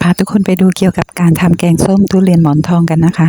พาทุกคนไปดูเกี่ยวกับการทำแกงส้มทุเรียนหมอนทองกันนะคะ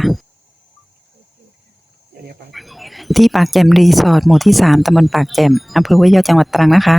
ที่ปากแจ่มรีสอร์ทหมู่ที่ 3ตำบลปากแจ่มอำเภอห้วยยอดจังหวัดตรังนะคะ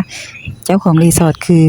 เจ้าของรีสอร์ทคือ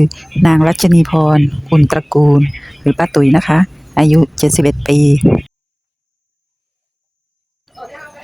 นางรัชนีพรอุ่นตระกูล หรือป้าตุ๋ยนะคะ อายุ 71 ปี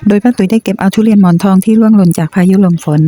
โดยป้าตุ๋ยได้เก็บเอาทุเรียนหมอนทองที่ร่วงหล่นจากพายุลมฝน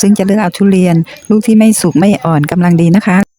ซึ่งจะเลือกเอาทุเรียนลูกที่ไม่สุกไม่อ่อนกำลังดีนะคะ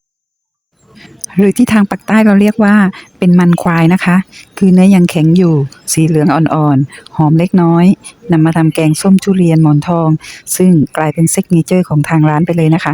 หรือที่ทางปากใต้เราเรียกว่าเป็นมันควายนะคะ คือเนื้อยังแข็งอยู่ สีเหลืองอ่อนๆ หอมเล็กน้อยนำมาทำแกงส้มทุเรียนหมอนทอง ซึ่งกลายเป็นเซ็กเนเจอร์ของทางร้านไปเลยนะคะ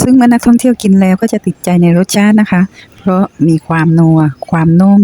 ซึ่งเมื่อนักท่องเที่ยวกินแล้วก็จะติดใจในรสชาตินะคะ เพราะมีความนัว ความนุ่ม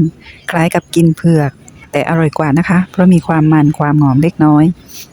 คล้ายกับกินเผือก แต่อร่อยกว่านะคะ เพราะมีความมันความหอมเล็กน้อย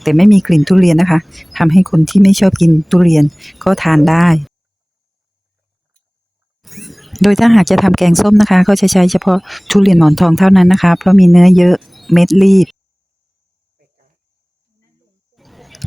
แต่ไม่มีกลิ่นทุเรียนนะคะทำให้คนที่ไม่ชอบกินทุเรียนก็ทานได้ โดยถ้าหากจะทำแกงส้มนะคะ ก็จะใช้เฉพาะทุเรียนหมอนทองเท่านั้นนะคะ เพราะมีเนื้อเยอะเม็ดรีบ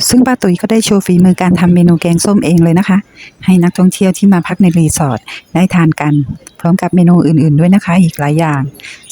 ซึ่งป้าตุ๋ยก็ได้โชว์ฝีมือการทำเมนูแกงส้มเองเลยนะคะ ให้นักท่องเที่ยวที่มาพักในรีสอร์ทได้ทานกัน พร้อมกับเมนูอื่นๆด้วยนะคะ อีกหลายอย่าง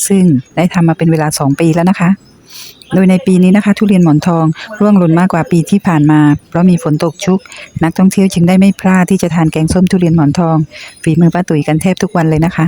ซึ่งได้ทำมาเป็นเวลา 2 ปีแล้วนะคะ โดยในปีนี้นะคะ ทุเรียนหมอนทองร่วงหล่นมากกว่าปีที่ผ่านมา เพราะมีฝนตกชุก นักท่องเที่ยวจึงได้ไม่พลาดที่จะทานแกงส้มทุเรียนหมอนทอง ฝีมือป้าตุ๋ยกันแทบทุกวันเลยนะคะ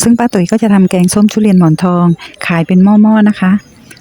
ซึ่งป้าตุ๋ยก็จะทำแกงส้มทุเรียนหมอนทอง ขายเป็นหม้อๆนะคะ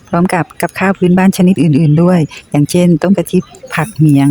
พร้อมกับกับข้าวพื้นบ้านชนิดอื่น ๆ ด้วย อย่างเช่น ต้มกะทิผักเหมียง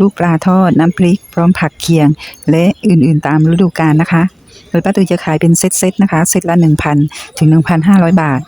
ลูกปลาทอด น้ำพริก พร้อมผักเคียง และอื่นๆตามฤดูกาลนะคะ โดยป้าตุ๋ยจะขายเป็นเซตๆนะคะ เซตละ1,000ถึง1,500บาท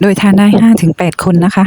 โดยทานได้5-8คนนะคะ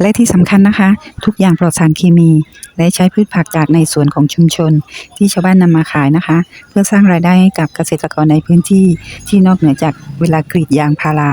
และที่สำคัญนะคะ ทุกอย่างปลอดสารเคมี และใช้พืชผักจากในสวนของชุมชน ที่ชาวบ้านนำมาขายนะคะ เพื่อสร้างรายได้ให้กับเกษตรกรในพื้นที่ที่นอกเหนือจากเวลากรีดยางพารา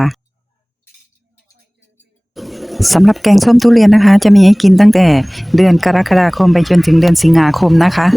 สำหรับแกงส้มทุเรียนนะคะ จะมีให้กินตั้งแต่เดือนกรกฎาคมไปจนถึงเดือนสิงหาคมนะคะ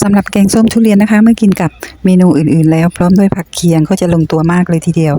สำหรับแกงส้มทุเรียนนะคะ เมื่อกินกับเมนูอื่นๆ แล้วพร้อมด้วยผักเคียงก็จะลงตัวมากเลยทีเดียว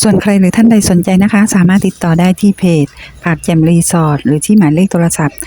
ส่วนใครหรือท่านใดสนใจนะคะ สามารถติดต่อได้ที่เพจปากแจมรีสอร์ทหรือที่หมายเลขโทรศัพท์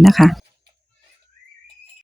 0823564354 นะคะ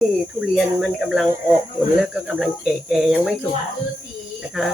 ที่ทุเรียนมันกำลังออกผลแล้วก็กำลังแก่ๆยังไม่สุกนะคะ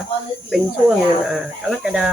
เป็นช่วงอ่ากรกฎา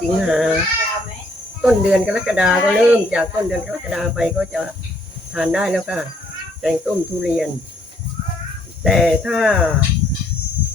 สิงหาต้นเดือนกรกฎาก็เริ่มจากต้นเดือนกรกฎาไปก็จะ ทานได้แล้วค่ะแกงส้มทุเรียน แต่ถ้า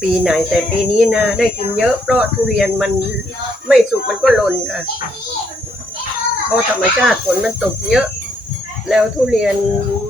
ปีไหนแต่ปีนี้นะ ได้กินเยอะเพราะทุเรียนมันไม่สุกมันก็หล่นค่ะเพราะธรรมชาติฝนมันตกเยอะ แล้วทุเรียน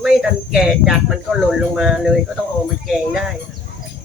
ไม่ทันแก่จัดมันก็หล่นลงมาเลยก็ต้องเอามาแกงได้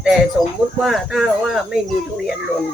แต่สมมุติว่าถ้าว่าไม่มีทุเรียนหล่น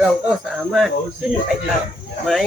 เราก็สามารถขึ้นไปตัดไม้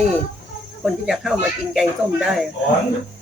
คนที่จะเข้ามากินแกงส้มได้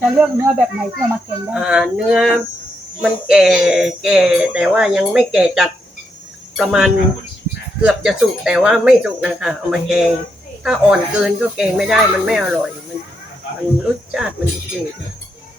จะเลือกเนื้อแบบไหนที่เรามาแกงได้ อ่าเนื้อมันแก่แก่แต่ว่ายังไม่แก่จัดประมาณเกือบจะสุกแต่ว่าไม่สุกนะคะเอามาแกง ถ้าอ่อนเกินก็แกงไม่ได้มันไม่อร่อยมันมันรสชาติมันจืด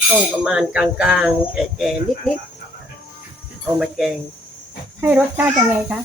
ต้องประมาณกลางๆ แก่ๆนิดๆเอามาแกง ให้รสชาติยังไงคะ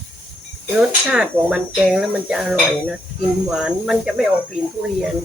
รสชาติของมันแกงแล้วมันจะอร่อยนะกินหวานมันจะไม่ออกกลิ่นทุเรียน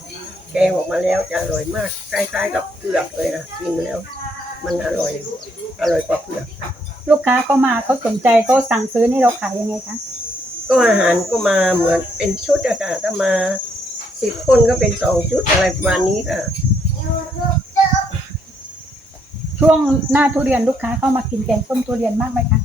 แกงออกมาแล้วจะอร่อยมากคล้ายๆกับเผือกเลยนะกินแล้ว มันอร่อย อร่อยกว่าเผือกลูกค้าก็มาเขาสนใจก็สั่งซื้อนี่เราขายยังไงคะก็อาหารก็มาเหมือนเป็นชุดอะค่ะถ้ามาสิบคนก็เป็นสองชุดอะไรประมาณนี้ค่ะ ช่วงหน้าทุเรียนลูกค้าเข้ามากินแกงส้มทุเรียนมากไหมคะ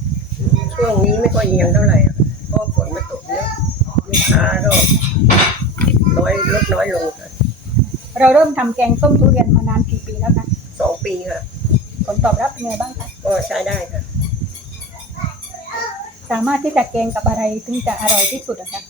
ช่วงนี้ไม่ค่อยเอียงเท่าไหร่อะเพราะฝนมันตกเยอะลูกค้าก็น้อยลดน้อยลงค่ะ เราเริ่มทำแกงส้มทุเรียนมานานกี่ปีแล้วคะสองปีค่ะ ผลตอบรับเป็นไงบ้างคะก็ใช้ได้ค่ะ สามารถที่จะแกงกับอะไรถึงจะอร่อยที่สุดอะคะ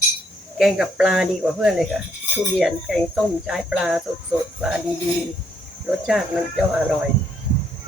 แกงกับปลาดีกว่าเพื่อนเลยค่ะทุเรียนแกงต้มใช้ปลาสดๆปลาดีๆ รสชาติมันจะอร่อย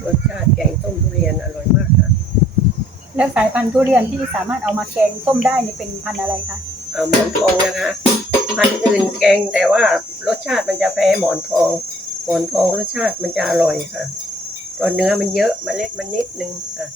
รสชาติแกงต้มทุเรียนอร่อยมากค่ะแล้วสายพันธุ์ทุเรียนที่สามารถเอามาแกงส้มได้นี่เป็นพันธุ์อะไรคะ เอาหมอนทองนะคะ พันธุ์อื่นแกงแต่ว่ารสชาติมันจะแพ้หมอนทอง หมอนทองรสชาติมันจะอร่อยค่ะก็เนื้อมันเยอะเมล็ดมันนิดนึงค่ะ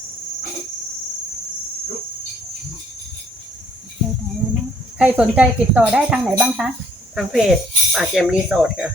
ใครสนใจติดต่อได้ทางไหนบ้างคะทางเพจป่าแจมรีสอร์ทค่ะ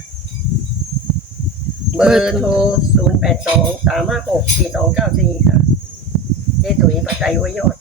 เบอร์โทร 0 8 2 3 5 6 4 2 9 4 ค่ะเจตุ๋ยปัจจัยไวยยอด